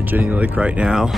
At Jenny Lake right now.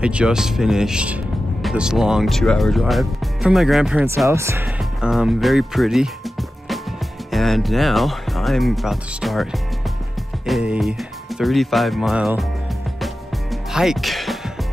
I just finished this long two hour drive from my grandparents' house. Um, very pretty. And now I'm about to start a 35 mile hike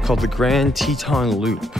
called the Grand Teton Loop.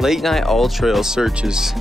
Late night all trail searches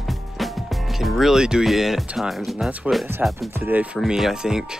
can really do you in at times, and that's what has happened today for me, I think.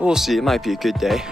We'll see, it might be a good day.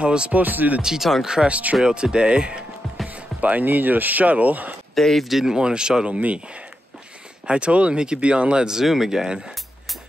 I was supposed to do the Teton Crest Trail today, but I needed a shuttle. Dave didn't want to shuttle me. I told him he could be on Let's Zoom again,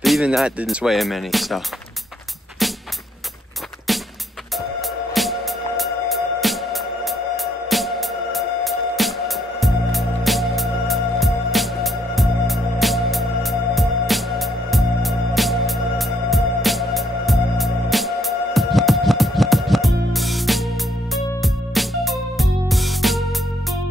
but even that didn't sway him any, so. So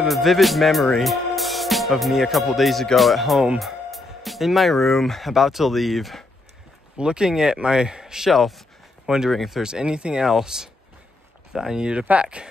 have a vivid memory of me a couple days ago at home in my room, about to leave, looking at my shelf, wondering if there's anything else that I needed to pack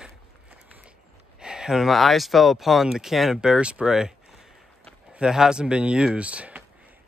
and my eyes fell upon the can of bear spray that hasn't been used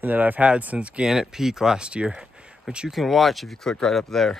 and that I've had since Gannett Peak last year, which you can watch if you click right up there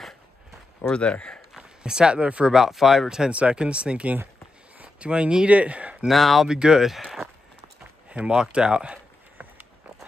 or there. I sat there for about five or 10 seconds thinking, do I need it? Nah, I'll be good. And walked out.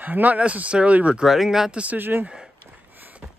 I'm not necessarily regretting that decision,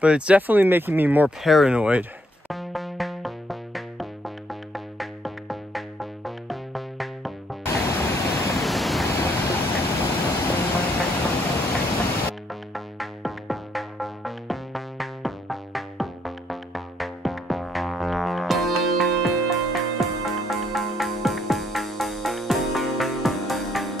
but it's definitely making me more paranoid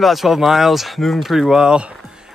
about 12 miles, moving pretty well.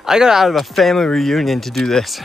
I got out of a family reunion to do this,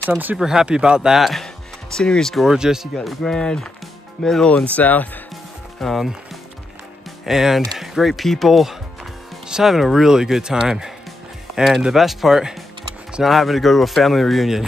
so I'm super happy about that. Scenery is gorgeous. You got the Grand, Middle, and South, um, and great people. Just having a really good time. And the best part is not having to go to a family reunion.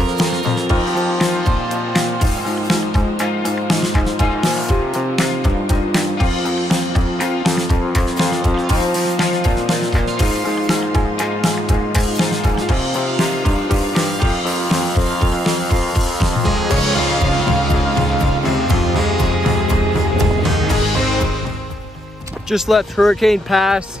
Just left Hurricane Pass.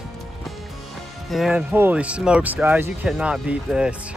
And holy smokes, guys, you cannot beat this.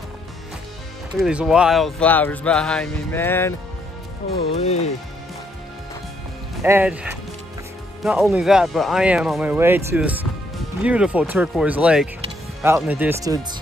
Look at these wildflowers behind me, man. Holy. And not only that, but I am on my way to this beautiful turquoise lake out in the distance.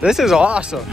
This is awesome.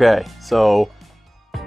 Okay, so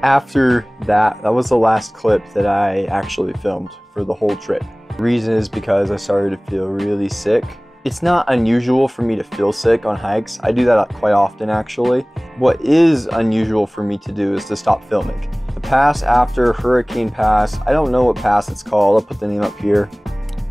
after that, that was the last clip that I actually filmed for the whole trip. The reason is because I started to feel really sick. It's not unusual for me to feel sick on hikes. I do that quite often actually. What is unusual for me to do is to stop filming. The pass after Hurricane Pass, I don't know what pass it's called, I'll put the name up here.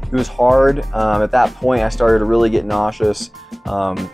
It was hard. Um, at that point, I started to really get nauseous. Um,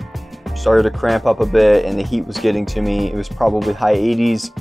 started to cramp up a bit and the heat was getting to me. It was probably high 80s.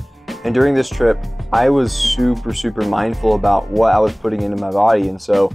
And during this trip, I was super, super mindful about what I was putting into my body. And so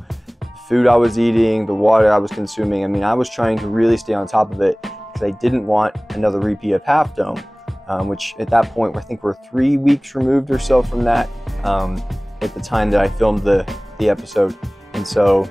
food I was eating, the water I was consuming, I mean, I was trying to really stay on top of it because I didn't want another repeat of Half Dome, um, which at that point, I think we're three weeks removed or so from that um, at the time that I filmed the, the episode. And so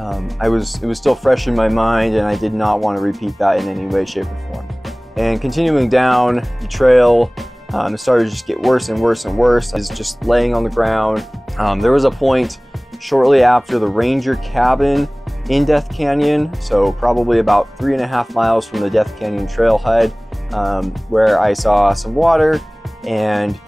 um, I was it was still fresh in my mind, and I did not want to repeat that in any way, shape, or form. And continuing down the trail, um, it started to just get worse and worse and worse. I was just laying on the ground. Um, there was a point shortly after the ranger cabin in Death Canyon, so probably about three and a half miles from the Death Canyon trailhead, um, where I saw some water and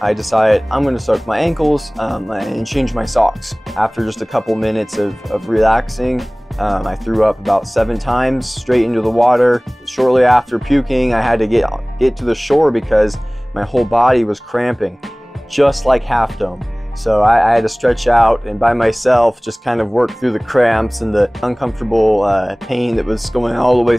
I decide I'm gonna soak my ankles um, and change my socks. After just a couple minutes of, of relaxing, um, I threw up about seven times straight into the water. Shortly after puking, I had to get, get to the shore because my whole body was cramping, just like Half Dome. So I, I, had to stretch out and by myself just kind of work through the cramps and the uncomfortable uh, pain that was going all the way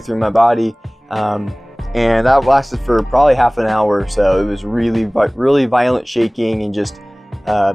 through my body. Um, and that lasted for probably half an hour or so. It was really, really violent shaking and just, uh,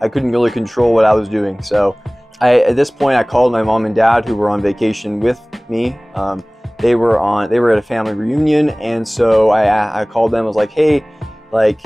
I couldn't really control what I was doing. So I, at this point, I called my mom and dad who were on vacation with me. Um, they were on, they were at a family reunion. And so I, I called them, I was like, hey, like,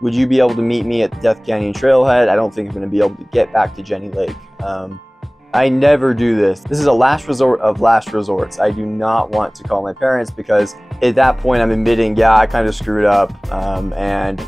would you be able to meet me at Death Canyon Trailhead? I don't think I'm going to be able to get back to Jenny Lake. Um, I never do this. This is a last resort of last resorts. I do not want to call my parents because at that point I'm admitting, yeah, I kind of screwed up um, and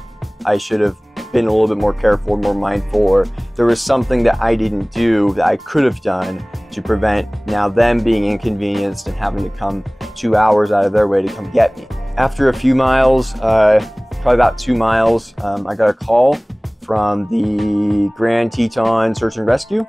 I should have been a little bit more careful, more mindful, or there was something that I didn't do that I could have done to prevent now them being inconvenienced and having to come two hours out of their way to come get me. After a few miles, uh, probably about two miles, um, I got a call from the Grand Teton Search and Rescue.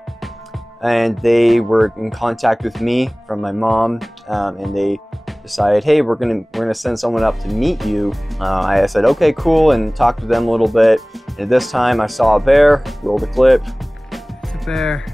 And they were in contact with me from my mom, um, and they decided, hey, we're gonna we're gonna send someone up to meet you. Uh, I said, okay, cool, and talked to them a little bit. And this time, I saw a bear. Rolled a clip. It's a bear.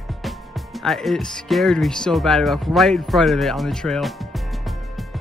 I, it scared me so bad. I right in front of it on the trail.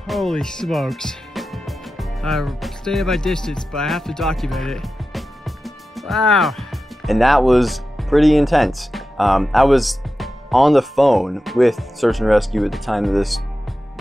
Holy smokes. I stay at my distance, but I have to document it. Wow. And that was pretty intense. Um, I was on the phone with search and rescue at the time of this,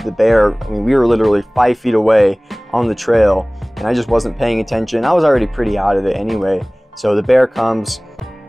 the bear. I mean, we were literally five feet away on the trail and I just wasn't paying attention. I was already pretty out of it anyway. So the bear comes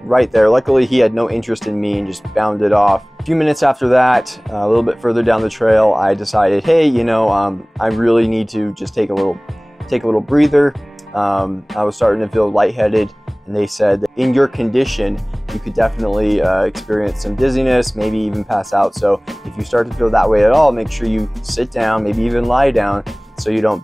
right there. Luckily, he had no interest in me and just bounded off. A few minutes after that, uh, a little bit further down the trail, I decided, hey, you know, um, I really need to just take a little take a little breather. Um, I was starting to feel lightheaded and they said in your condition, you could definitely uh, experience some dizziness, maybe even pass out. So if you start to feel that way at all, make sure you sit down, maybe even lie down so you don't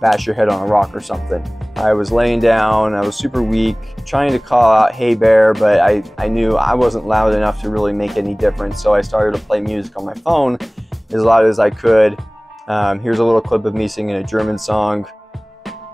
bash your head on a rock or something. I was laying down, I was super weak, trying to call out, hey bear, but I, I knew I wasn't loud enough to really make any difference. So I started to play music on my phone as loud as I could. Um, here's a little clip of me singing a German song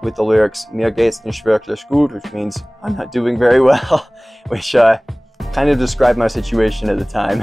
with the lyrics "Mir geht's nicht wirklich gut," which means I'm not doing very well, which uh, kind of described my situation at the time.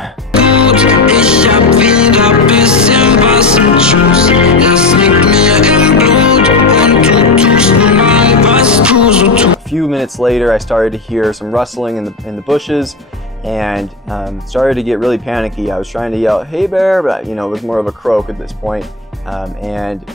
A few minutes later, I started to hear some rustling in the, in the bushes and um, started to get really panicky. I was trying to yell, hey bear, but you know, it was more of a croak at this point. Um, and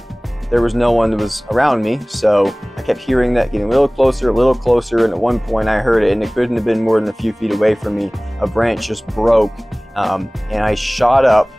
there was no one that was around me. So I kept hearing that getting a little closer, a little closer. And at one point I heard it and it couldn't have been more than a few feet away from me. A branch just broke um, and I shot up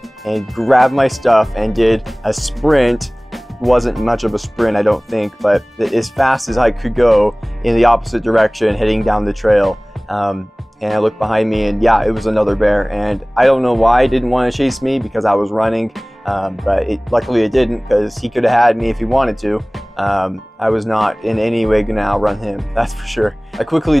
and grabbed my stuff and did a sprint. Wasn't much of a sprint, I don't think, but as fast as I could go in the opposite direction, heading down the trail. Um, and I looked behind me and yeah, it was another bear. And I don't know why it didn't want to chase me because I was running. Um, but it, luckily it didn't because he could have had me if he wanted to. Um, I was not in any way to outrun him, that's for sure. I quickly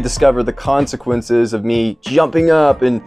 discovered the consequences of me jumping up and,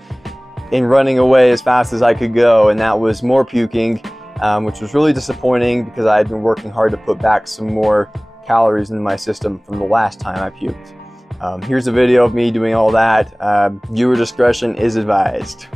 and running away as fast as I could go, and that was more puking, um, which was really disappointing because I had been working hard to put back some more calories into my system from the last time I puked. Um, here's a video of me doing all that. Um, viewer discretion is advised.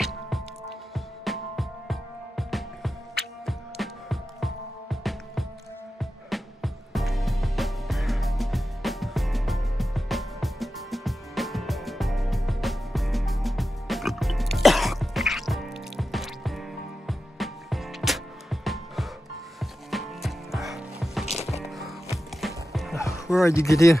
Where are you, Gideon?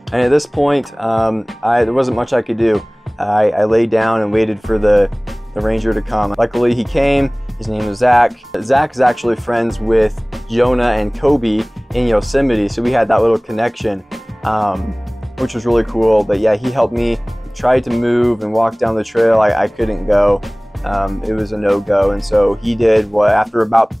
And at this point, um, I, there wasn't much I could do. I, I laid down and waited for the, the ranger to come. Luckily, he came. His name is Zach. Zach is actually friends with Jonah and Kobe in Yosemite, so we had that little connection, um, which was really cool. But yeah, he helped me, tried to move and walk down the trail. I, I couldn't go. Um, it was a no-go, and so he did what after about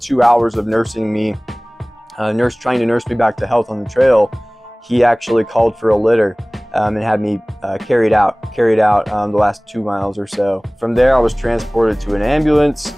two hours of nursing me, uh, nurse trying to nurse me back to health on the trail, he actually called for a litter um, and had me uh, carried out, carried out um, the last two miles or so. From there, I was transported to an ambulance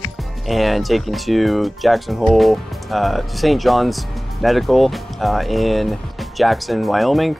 and taken to Jackson Hole, uh, to St. John's Medical uh, in Jackson, Wyoming.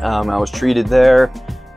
Um, I was treated there.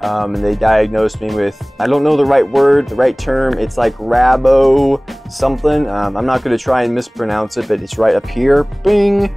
Um, and they diagnosed me with, I don't know the right word, the right term. It's like rhabdo something. Um, I'm not going to try and mispronounce it, but it's right up here. Bing.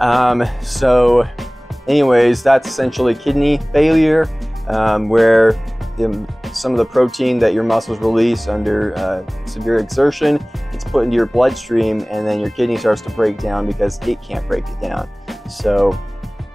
Um, so anyways, that's essentially kidney failure, um, where the, some of the protein that your muscles release under uh, severe exertion gets put into your bloodstream and then your kidney starts to break down because it can't break it down. So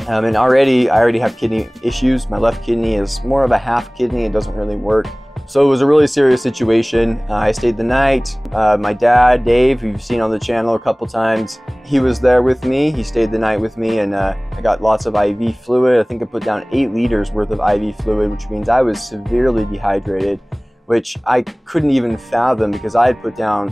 um, and already, I already have kidney issues. My left kidney is more of a half kidney. It doesn't really work. So it was a really serious situation. Uh, I stayed the night. Uh, my dad, Dave, who you've seen on the channel a couple times, he was there with me. He stayed the night with me and uh, I got lots of IV fluid. I think I put down eight liters worth of IV fluid, which means I was severely dehydrated, which I couldn't even fathom because I had put down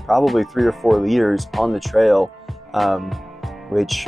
probably three or four liters on the trail, um, which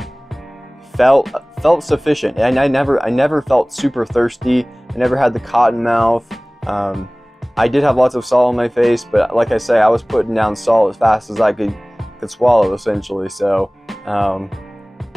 felt felt sufficient. And I never I never felt super thirsty. I never had the cotton mouth. Um, I did have lots of salt on my face, but like I say, I was putting down salt as fast as I could could swallow, essentially. So um,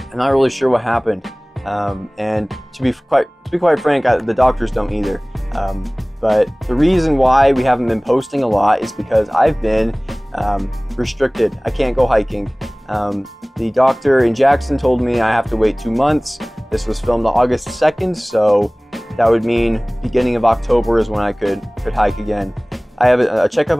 I'm not really sure what happened. Um, and to be quite to be quite frank, I, the doctors don't either. Um, but the reason why we haven't been posting a lot is because I've been um, restricted. I can't go hiking. Um, the doctor in Jackson told me I have to wait two months. This was filmed August 2nd, so that would mean beginning of October is when I could, could hike again. I have a, a checkup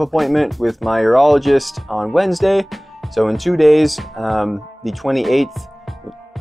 appointment with my urologist on Wednesday, so in two days, um, the 28th,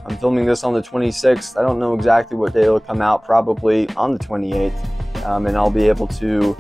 I'm filming this on the 26th. I don't know exactly what day it'll come out, probably on the 28th, um, and I'll be able to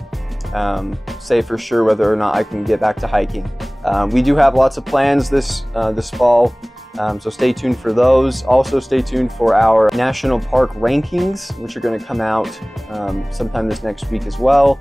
um, say for sure whether or not I can get back to hiking. Um, we do have lots of plans this, uh, this fall, um, so stay tuned for those. Also stay tuned for our national park rankings, which are gonna come out um, sometime this next week as well.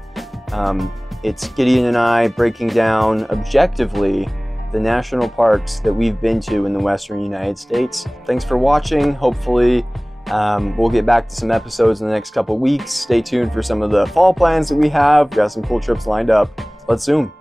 Um, it's Gideon and I breaking down objectively the national parks that we've been to in the Western United States. Thanks for watching. Hopefully um, we'll get back to some episodes in the next couple weeks. Stay tuned for some of the fall plans that we have. We've got some cool trips lined up. Let's zoom.